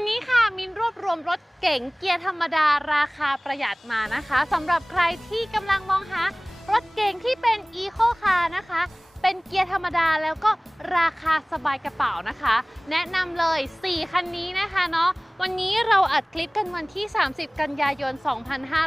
วันนี้ค่ะมินรวบรวมรถเก๋งเกียร์ธรรมดาราคาประหยัดมานะคะสำหรับใครที่กำลังมองหารถเก๋งที่เป็นอีโคคาร์นะคะ เป็นเกียร์ธรรมดาแล้วก็ราคาสบายกระเป๋านะคะ แนะนำเลย 4 คันนี้นะคะเนาะวันนี้เราอัดคลิปกันวันที่ 30 กันยายน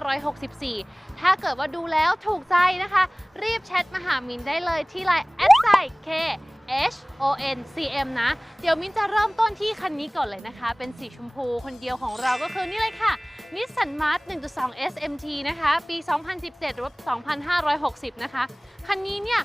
2564 ถ้าเกิดว่าดูแล้วถูกใจนะคะ รีบแชทมาหามินได้เลยที่ไลน์ s i k H O N C M นะ เดี๋ยวมิ้นจะเริ่มต้นที่คันนี้ก่อนเลยนะคะ เป็นสีชมพูคนเดียวของเราก็คือนี่เลยค่ะนิสสันมาร์ท1.2 SMT นะคะ ปี 2017 หรือว่า 2,560 นะคะ คันนี้เนี่ย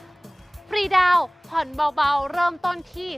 ฟรีดาว ผ่อนเบาๆ เริ่มต้นที่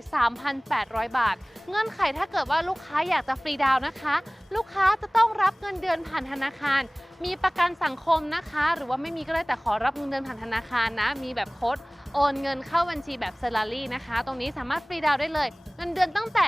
3,800 บาท เงื่อนไขถ้าเกิดว่าลูกค้าอยากจะฟรีดาวนะคะ ลูกค้าจะต้องรับเงินเดือนผ่านธนาคาร มีประกันสังคมนะคะ หรือว่าไม่มีก็ได้แต่ขอรับเงินเดือนผ่านธนาคารนะ มีแบบโค้ดโอนเงินเข้าบัญชีแบบเซลารี่นะคะ ตรงนี้สามารถฟรีดาวได้เลย เงินเดือนตั้งแต่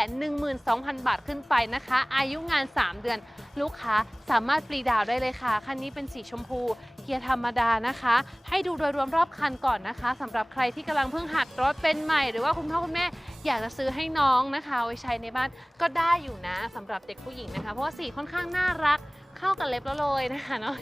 12,000 บาทขึ้นไปนะคะ อายุงาน 3 เดือน ลูกค้าสามารถฟรีดาวได้เลยค่ะ คันนี้เป็นสีชมพู เกียร์ธรรมดานะคะ ให้ดูโดยรวมรอบคันก่อนนะคะสำหรับใครที่กำลังเพิ่งหัดรถเป็นใหม่หรือว่าคุณพ่อคุณแม่อยากจะซื้อให้น้องนะคะไว้ใช้ในบ้านก็ได้อยู่นะสำหรับเด็กผู้หญิงนะคะ เพราะว่าสีค่อนข้างน่ารักเข้ากับเล็บแล้วเลยนะคะเนาะ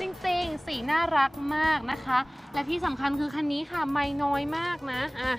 จริงๆ สีน่ารักมากนะคะ และที่สำคัญคือคันนี้ค่ะไม่น้อยมากนะอะ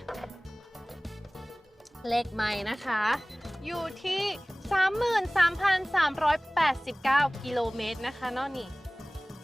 เลขไม่นะคะ อยู่ที่ 33,389 กิโลเมตรนะคะเนาะนี่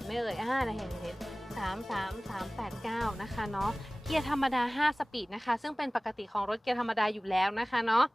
ไม่เอ่ยอ่านะเห็นเห็นสามสามสามแปดเก้านะคะเนาะ เกียร์ธรรมดา 5 สปีดนะคะ ซึ่งเป็นปกติของรถเกียร์ธรรมดาอยู่แล้วนะคะเนาะ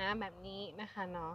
นะแบบนี้นะคะเนาะ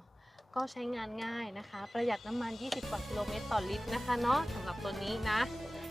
ก็ใช้งานง่ายนะคะ ประหยัดน้ำมัน 20 กว่ากิโลเมตรต่อลิตรนะคะเนาะสำหรับตัวนี้นะ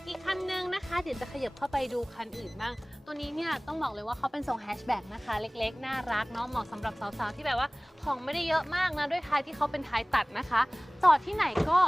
อีกคันหนึงนะคะ เดี๋ยวจะขยับเข้าไปดูคันอื่นบ้าง ตัวนี้เนี่ยต้องบอกเลยว่าเขาเป็นทรงแฮชแบ็กนะคะ เล็กๆ น่ารักเนาะเหมาะสำหรับสาวๆ ที่แบบว่าของไม่ได้เยอะมากนะ ด้วยท้ายที่เขาเป็นท้ายตัดนะคะ จอดที่ไหนก็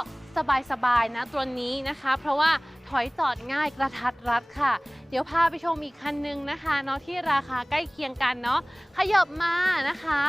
สบายๆนะตัวนี้นะคะ เพราะว่าถอยจอดง่ายกระทัดรัดค่ะ เดี๋ยวพาไปชมอีกคันหนึงนะคะเนาะที่ราคาใกล้เคียงกันเนาะขยบมานะคะ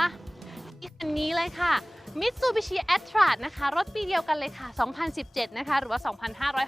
อีกคันนี้เลยค่ะ Mitsubishi a t r a นะคะ รถปีเดียวกันเลยค่ะ 2017 นะคะ หรือว่า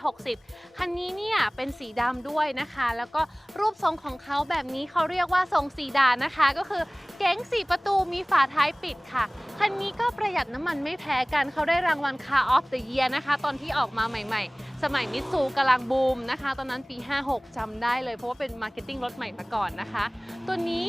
2560 คันนี้เนี่ย เป็นสีดำด้วยนะคะ แล้วก็รูปทรงของเขาแบบนี้เขาเรียกว่าทรงซีดานนะคะ ก็คือเก๋ง4ประตูมีฝาท้ายปิดค่ะ คันนี้ก็ประหยัดน้ำมันไม่แพ้กันเขาได้รางวัล Car of the Year นะคะ ตอนที่ออกมาใหม่ๆ สมัยมิตซูกำลังบูมนะคะ ตอนนั้นปี 56จำได้เลย เพราะว่าเป็นมาร์เก็ตติ้งรถใหม่มาก่อนนะคะ ตัวนี้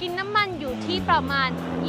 กินน้ำมันอยู่ที่ประมาณ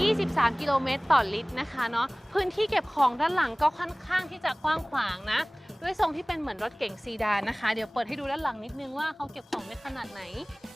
23 กิโลเมตรต่อลิตรนะคะเนาะพื้นที่เก็บของด้านหลังก็ค่อนข้างที่จะกว้างขวางนะ ด้วยทรงที่เป็นเหมือนรถเก๋งซีดานนะคะ เดี๋ยวเปิดให้ดูด้านหลังนิดนึงว่าเขาเก็บของได้ขนาดไหน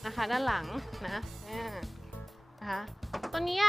นะคะ ด้านหลังนะอ่านะคะตัวนี้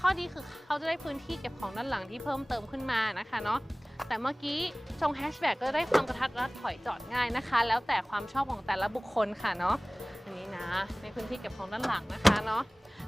ข้อดีคือเขาจะได้พื้นที่เก็บของด้านหลังที่เพิ่มเติมขึ้นมานะคะเนาะแต่เมื่อกี้ทรงแฮชแบ็กก็ได้ความกระทัดรัดถอยจอดง่ายนะคะ แล้วแต่ความชอบของแต่ละบุคคลค่ะเนาะอันนี้นะ ในพื้นที่เก็บของด้านหลังนะคะเนาะ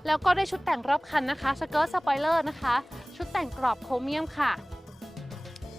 แล้วก็ได้ชุดแต่งรอบคันนะคะสเกิร์ตสปอยเลอร์นะคะ ชุดแต่งกรอบโครเมียมค่ะ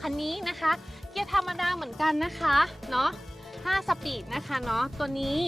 คันนี้นะคะเกียร์ธรรมดาเหมือนกันนะคะเนาะ5สปีดนะคะเนาะตัวนี้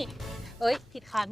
เอ้ยผิดคัน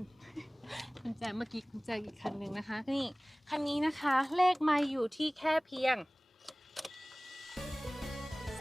กุญแจเมื่อกี้กุญแจอีกคันหนึ่งนะคะ นี่คันนี้นะคะ เลขมาอยู่ที่แค่เพียง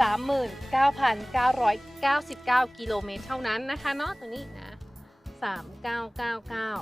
39,999 กิโลเมตรเท่านั้นนะคะเนาะตัวนี้นะ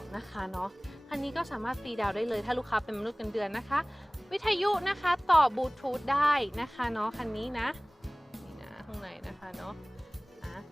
3999 นะคะเนาะคันนี้ก็สามารถฟรีดาวได้เลยถ้าลูกค้าเป็นมนุษย์เงินเดือนนะคะ วิทยุนะคะต่อบลูทูธได้นะคะเนาะคันนี้นะ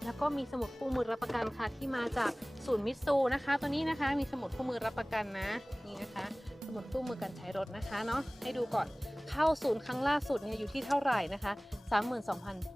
แล้วก็มีสมุดคู่มือรับประกันค่ะที่มาจากศูนย์มิตซูนะคะ ตัวนี้นะคะมีสมุดคู่มือรับประกันนะนี่นะคะ สมุดคู่มือการใช้รถนะคะเนาะให้ดูก่อนเข้าศูนย์ครั้งล่าสุดเนี่ยอยู่ที่เท่าไหร่นะคะ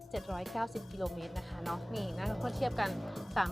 32,790 กิโลเมตรนะคะเนาะนี่นะเพื่อเทียบกัน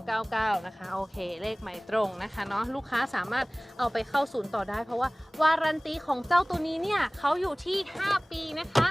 399 นะคะโอเค เลขหมายตรงนะคะเนาะลูกค้าสามารถเอาไปเข้าศูนย์ต่อได้ เพราะว่าวารันตีของเจ้าตัวนี้เนี่ยเขาอยู่ที่ 5 ปีนะคะ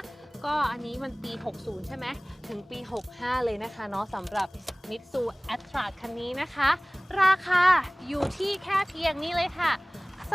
ก็อันนี้มันปี 60 ใช่ไหมถึงปี 65 เลยนะคะเนาะสำหรับ Mitsu a t r a คันนี้นะคะ ราคาอยู่ที่แค่เพียงนี้เลยค่ะ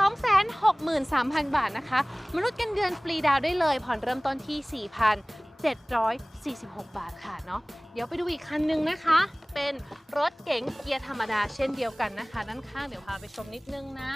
263,000 บาทนะคะ มนุษย์กันเดือนฟรีดาวได้เลย ผ่อนเริ่มต้นที่ 4,746 บาทค่ะเนาะเดี๋ยวไปดูอีกคันหนึงนะคะ เป็นรถเก๋งเกียร์ธรรมดาเช่นเดียวกันนะคะ ด้านข้างเดี๋ยวพาไปชมนิดนึงนะ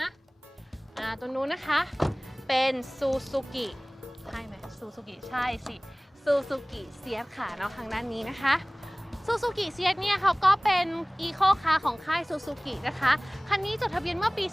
อ่าตัวนู้นนะคะ เป็นซูซูกิ ซูซูกิใช่สิซูซูกิเซียสค่ะเนาะทางด้านนี้นะคะซูซูกิเซียสเนี่ยเขาก็เป็นอีโคคาร์ของค่ายซูซูกินะคะ คันนี้จดทะเบียนเมื่อปี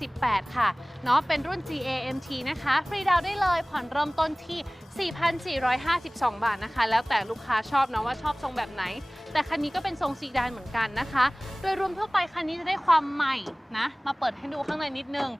2018 ค่ะ เนาะเป็นรุ่น GAMT นะคะ ฟรีดาวได้เลยผ่อนเริ่มต้นที่ 4,452 บาทนะคะ แล้วแต่ลูกค้าชอบนะว่าชอบทรงแบบไหน แต่คันนี้ก็เป็นทรงซีดานเหมือนกันนะคะ โดยรวมทั่วไปคันนี้จะได้ความใหม่นะ มาเปิดให้ดูข้างในนิดนึง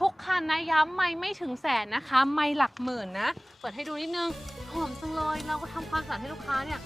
ทุกคันนะย้ำไม่ไม่ถึงแสนนะคะ ไม่หลักหมื่นนะ เปิดให้ดูนิดนึง หอมจังเลย เราก็ทำความสะอาดให้ลูกค้าเนี่ย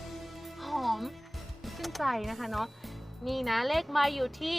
หอมชื่นใจนะคะเนาะ นี่นะเลขมาอยู่ที่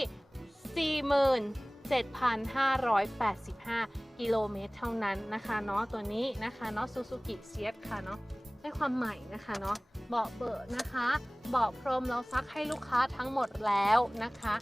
7,585 กิโลเมตรเท่านั้นนะคะเนาะตัวนี้นะคะเนาะซูซูกิเซียสค่ะเนาะได้ความใหม่นะคะเนาะเบาะเบอะนะคะเบาะพรมเราซักให้ลูกค้าทั้งหมดแล้วนะคะ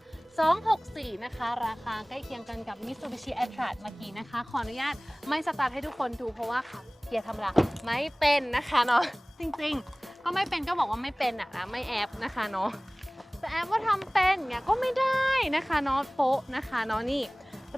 264 นะคะ ราคาใกล้เคียงกันกับ Mitsubishi a t r a เมื่อกี้นะคะ ขออนุญาตไม่สตาร์ทให้ทุกคนดูเพราะว่าขับเกียร์ธรรมดาไม่เป็นนะคะเนาะจริงๆ ก็ไม่เป็นก็บอกว่าไม่เป็นอะนะไม่แอบนะคะเนาะแต่แอบว่าทำเป็นเนี่ยก็ไม่ได้ นะคะเนาะโป๊ะนะคะเนาะนี่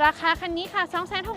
ราคาคันนี้ค่ะ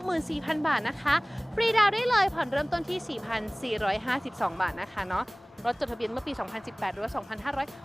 264,000 บาทนะคะ ฟรีดาวได้เลยผ่อนเริ่มต้นที่ 4,452 บาทนะคะเนาะรถจดทะเบียนเมื่อปี 2018 หรือว่า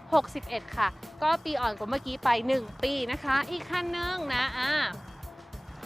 2561 ค่ะ ก็ปีอ่อนกว่าเมื่อกี้ไป 1 ปีนะคะ อีกคันนึงนะอ่า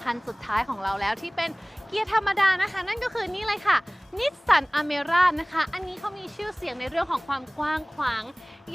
คันสุดท้ายของเราแล้วที่เป็นเกียร์ธรรมดานะคะ นั่นก็คือนี่เลยค่ะนิสสันอเมร่านะคะ อันนี้เขามีชื่อเสียงในเรื่องของความกว้างขวาง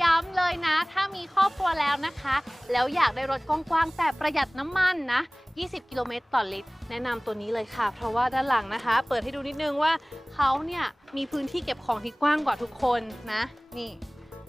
ย้ำเลยนะ ถ้ามีครอบครัวแล้วนะคะ แล้วอยากได้รถกว้างๆแต่ประหยัดน้ำมันนะ 20 กิโลเมตรต่อลิตร แนะนำตัวนี้เลยค่ะ เพราะว่าด้านหลังนะคะ เปิดให้ดูนิดนึงว่าเขาเนี่ยมีพื้นที่เก็บของที่กว้างกว่าทุกคนนะ นี่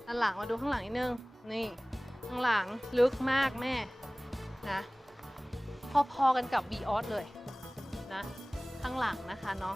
ด้านหลังมาดูข้างหลังนิดนึง นี่ ข้างหลังลึกมากแม่นะ พอๆกันกับ v ีออเลยนะข้างหลังนะคะเนาะ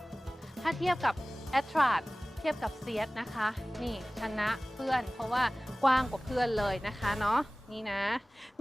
ถ้าเทียบกับ a t r a เทียบกับเซียสนะคะ นี่ชนะเพื่อน เพราะว่ากว้างกว่าเพื่อนเลยนะคะเนาะนี่นะ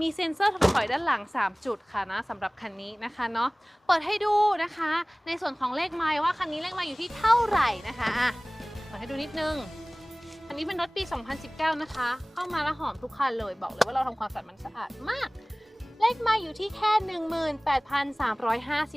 มีเซ็นเซอร์ถอยด้านหลัง 3 จุดค่ะนะสำหรับคันนี้นะคะเนาะเปิดให้ดูนะคะ ในส่วนของเลขไมล์ว่าคันนี้เลขไมล์อยู่ที่เท่าไหร่นะคะอะเปิดให้ดูนิดนึงอันนี้เป็นรถปี 2019 นะคะ เข้ามาแล้วหอมทุกคันเลยบอกเลยว่าเราทำความสะอาดมันสะอาดมาก เลขมาอยู่ที่แค่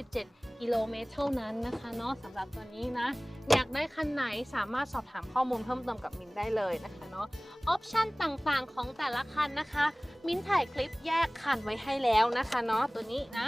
18,357 กิโลเมตรเท่านั้นนะคะเนาะสำหรับตัวนี้นะ อยากได้คันไหนสามารถสอบถามข้อมูลเพิ่มเติมกับมินได้เลยนะคะเนาะออปชันต่างๆของแต่ละคันนะคะ มินถ่ายคลิปแยกคันไว้ให้แล้วนะคะเนาะตัวนี้นะ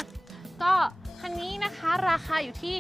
ก็คันนี้นะคะราคาอยู่ที่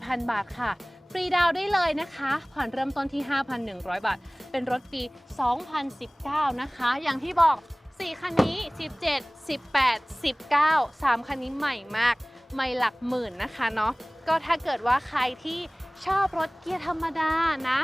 284,000 บาทค่ะฟรีดาวได้เลยนะคะ ผ่อนเริ่มต้นที่ 5,100 บาท เป็นรถปี 2019 นะคะ อย่างที่บอก 4 คันนี้ 17 18 19 3 คันนี้ใหม่มาก ไม่หลักหมื่นนะคะเนาะ ก็ถ้าเกิดว่าใครที่ชอบรถเกียร์ธรรมดานะ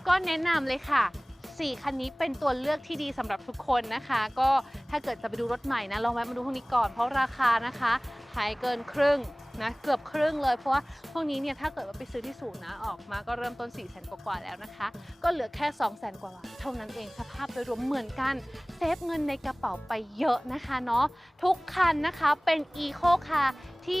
ก็แนะนำเลยค่ะ 4 คันนี้เป็นตัวเลือกที่ดีสำหรับทุกคนนะคะ ก็ถ้าเกิดจะไปดูรถใหม่นะ ลองแวะมาดูพวกนี้ก่อน เพราะราคานะคะหายเกินครึ่ง นะเกือบครึ่งเลย เพราะว่าพวกนี้เนี่ยถ้าเกิดว่าไปซื้อที่ศูนย์นะออกมาก็เริ่มต้น4 0 0 0 0 0กว่าแล้วนะคะ ก็เหลือแค่2 0 0 0 0 0กว่าเท่านั้นเองสภาพโดยรวมเหมือนกันเซฟเงินในกระเป๋าไปเยอะนะคะเนาะทุกคันนะคะเป็นอีโคคาที่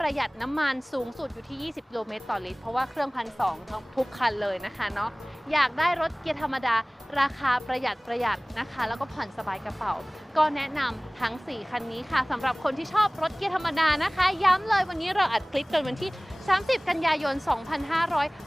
ประหยัดน้ำมันสูงสุดอยู่ที่ 20กิโลเมตรต่อลิตร เพราะว่าเครื่องพันสองทุกคันเลยนะคะเนาะอยากได้รถเกียร์ธรรมดา ราคาประหยัดประหยัดนะคะ แล้วก็ผ่อนสบายกระเป๋า ก็แนะนำทั้ง 4 คันนี้ค่ะสำหรับคนที่ชอบรถเกียร์ธรรมดานะคะ ย้ำเลยวันนี้เราอัดคลิปกันวันที่ 30 กันยายน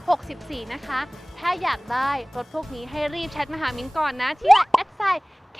2564 นะคะ ถ้าอยากได้รถพวกนี้ให้รีบแชทมาหามิ้นก่อนนะ ที่แอดไซ K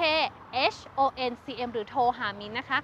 H O N C M หรือโทรหามิ้นนะคะ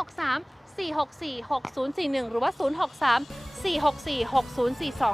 063 464 6041 หรือว่า 063 464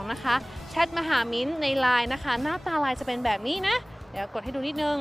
6042 นะคะ แชทมาหามิ้นในไลน์นะคะ หน้าตาไลน์จะเป็นแบบนี้นะ เดี๋ยวกดให้ดูนิดนึง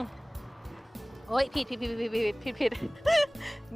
โอ้ยผิดผิดผิดผิดผิดผิดผิด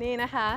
นี่นะคะ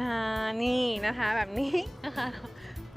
นานี่นะคะแบบนี้นะคะ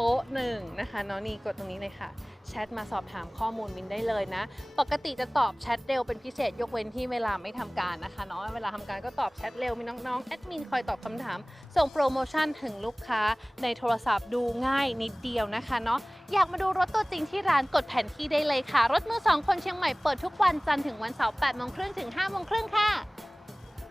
ป๊ะหนึ่งนะคะเนาะนี่กดตรงนี้เลยค่ะแชทมาสอบถามข้อมูลมินได้เลยนะ ปกติจะตอบแชทเร็วเป็นพิเศษยกเว้นที่เวลาไม่ทำการนะคะเนาะเวลาทำการก็ตอบแชทเร็วมีน้องๆแอดมินคอยตอบคำถาม ส่งโปรโมชั่นถึงลูกค้าในโทรศัพท์ดูง่ายนิดเดียวนะคะเนาะอยากมาดูรถตัวจริงที่ร้านกดแผนที่ได้เลยค่ะ รถมือสองคนเชียงใหม่เปิดทุกวันจันทร์ถึงวันเสาร์8โมงครึ่งถึง5โมงครึ่งค่ะ